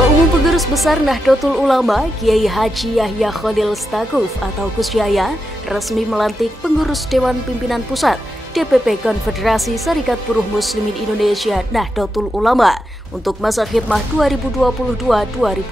Ketua Umum Pengurus Besar Nahdlatul Ulama Kiai Haji Yahya Khalil Stakuf atau Gus Yahya resmi melantik pengurus Dewan Pimpinan Pusat DPP Konfederasi Serikat Buruh Muslimin Indonesia Nahdlatul Ulama untuk masa khidmah 2022-2027.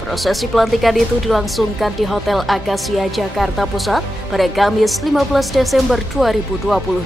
Prosesi pelantikan itu dilangsungkan di Hotel Akasia Jakarta Pusat pada Kamis 15 Desember 2022.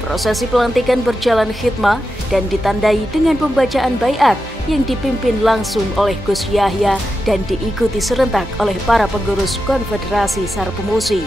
Prosesi pelantikan berjalan khidmah dan ditandai dengan pembacaan bayat yang dipimpin langsung oleh Gus Yahya dan diikuti serentak oleh para pengurus Konfederasi Sarpumusi.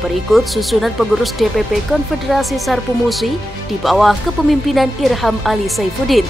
Berikut susunan pengurus DPP Konfederasi Sarpumusi di bawah kepemimpinan Irham Ali Saifuddin.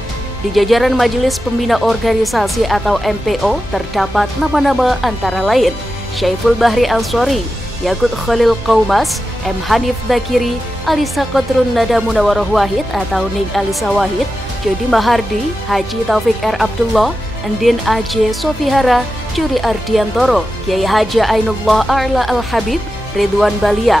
Di jajaran Majelis Pembina Organisasi atau MPO terdapat nama-nama antara lain Syaiful Bahri Ansori, Yakut Khalil Qaumas, M. Hanif Dakiri, Alisa Kotrun Nada Munawaroh Wahid atau Ning Alisa Wahid, Jody Mahardi, Haji Taufik R. Abdullah, Andin A.J. Sofihara, Juri Ardiantoro, Kiai Haji Ainullah Arla Al-Habib, Ridwan Balia,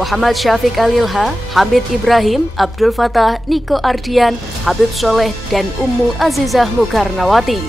Muhammad Syafiq Alilha, Hamid Ibrahim, Abdul Fatah, Niko Ardian, Habib Soleh, dan Ummu Azizah Mukarnawati.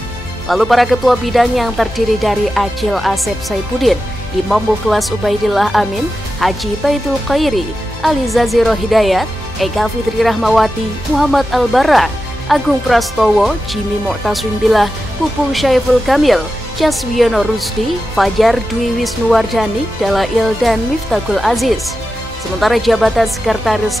Lalu para ketua bidang yang terdiri dari Acil Asep Saipudin, Imam Mukhlas Ubaidillah Amin, Haji Baitul Khairi, Ali Zaziro Hidayat, Eka Fitri Rahmawati, Muhammad Albara, Agung Prastowo, Jimmy Mu'taswim Billah, Pupung Syaiful Kamil, Jaswiono Rusdi, Fajar Dwi Wisnuwardani, Dalail, dan Miftahul Aziz. Sementara jabatan Sekretaris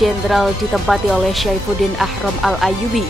Jenderal ditempati oleh Syaifuddin Ahram Al-Ayubi.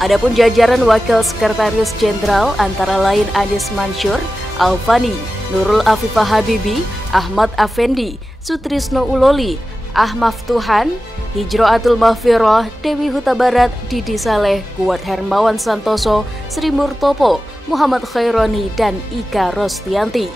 Adapun jajaran Wakil Sekretaris Jenderal antara lain Anis Mansur, Alfani, Nurul Afifah Habibi, Ahmad Afendi, Sutrisno Uloli, Ahmad Tuhan, Hijroatul Mahfiroh, Dewi Huta Barat, Didi Saleh, Kuat Hermawan Santoso, Sri Murtopo, Muhammad Khaironi, dan Ika Rostianti.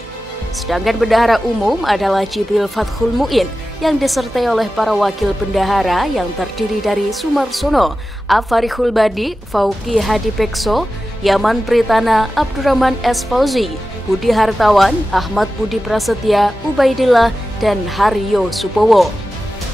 Sedangkan bendahara umum adalah Jibril Fathul Mu'in yang disertai oleh para wakil bendahara yang terdiri dari Sumarsono, Afarihul Badi, Fauki Hadi Pekso, Yaman Pritana, Abdurrahman S. Fauzi, Budi Hartawan, Ahmad Budi Prasetya, Ubaidillah, dan Haryo Supowo.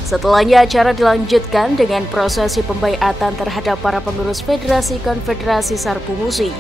Setelahnya acara dilanjutkan dengan prosesi pembaiatan terhadap para pengurus Federasi Konfederasi Sarpu Musi.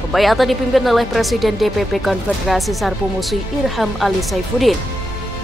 Pembayatan dipimpin oleh Presiden DPP Konfederasi Sarpu Musi Irham Ali Saifuddin.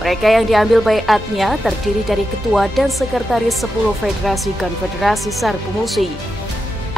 Mereka yang diambil bayatnya terdiri dari Ketua dan Sekretaris 10 Federasi Konfederasi Sarpu Musi.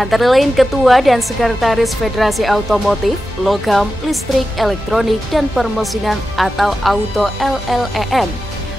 Antara lain Ketua dan Sekretaris Federasi Automotif, Logam, Listrik, Elektronik, dan Permesinan atau Auto LLEM,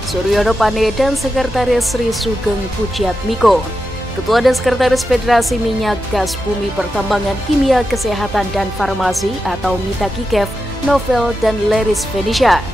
Suryono Pane dan Sekretaris Sri Sugeng Pujiat Miko. Ketua dan Sekretaris Federasi Minyak Gas Bumi Pertambangan Kimia Kesehatan dan Farmasi atau Mita Kikev, Novel dan Leris Venesia.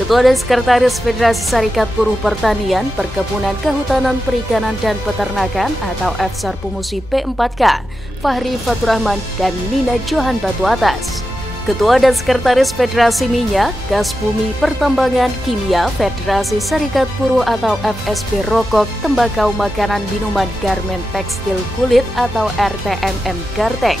Ketua dan Sekretaris Federasi Serikat Buruh Pertanian, Perkebunan Kehutanan Perikanan dan Peternakan atau FSAR Pumusi P4K, Fahri Faturahman dan Nina Johan Batu Atas. Ketua dan Sekretaris Federasi Minyak, Gas Bumi, Pertambangan, Kimia, Federasi Serikat Buruh atau FSB Rokok, Tembakau, Makanan, Minuman, Garmen, Tekstil, Kulit atau RTMM Gartek,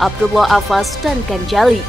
Abdullah Afas, dan Kanjali.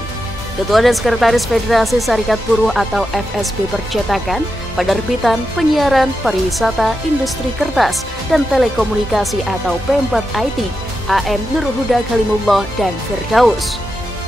Ketua dan Sekretaris Federasi Serikat Buruh atau FSB Percetakan, Penerbitan, Penyiaran, Pariwisata, Industri Kertas, dan Telekomunikasi atau P4 IT, AM Nurhuda Kalimullah, dan Firdaus.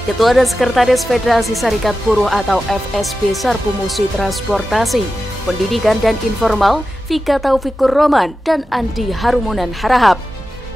Ketua dan Sekretaris Federasi Serikat Buruh atau FSB Sarpumusi Transportasi, Pendidikan dan Informal, Vika Taufikur Roman, dan Andi Harumunan Harahap.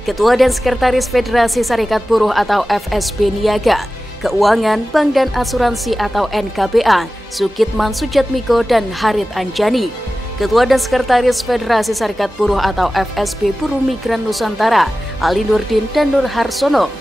Ketua dan Sekretaris Federasi Serikat Buruh atau FSB Niaga, Keuangan, Bank dan Asuransi atau NKBA, Sukitman Sujatmiko dan Harit Anjani. Ketua dan Sekretaris Federasi Serikat Buruh atau FSB Buruh Migran Nusantara, Ali Nurdin dan Nur Harsono.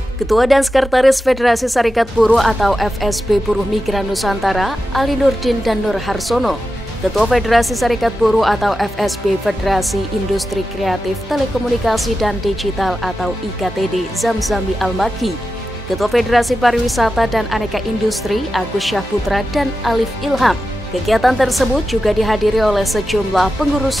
Ketua dan Sekretaris Federasi Serikat Buruh atau FSB Buruh Migran Nusantara, Ali Nurdin dan Nur Harsono. Ketua Federasi Serikat Buruh atau FSB Federasi Industri Kreatif Telekomunikasi dan Digital atau IKTD Zamzami Al-Maki. Ketua Federasi Pariwisata dan Aneka Industri Agus Syahputra dan Alif Ilham. Kegiatan tersebut juga dihadiri oleh sejumlah pengurus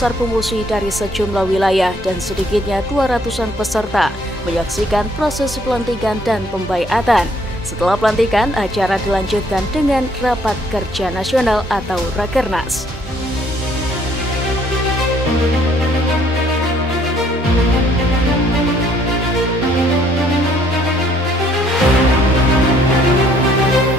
sarpumusi dari sejumlah wilayah dan sedikitnya 200-an peserta menyaksikan proses pelantikan dan pembaiatan. Setelah pelantikan, acara dilanjutkan dengan rapat kerja nasional atau Rakernas.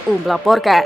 NU melaporkan.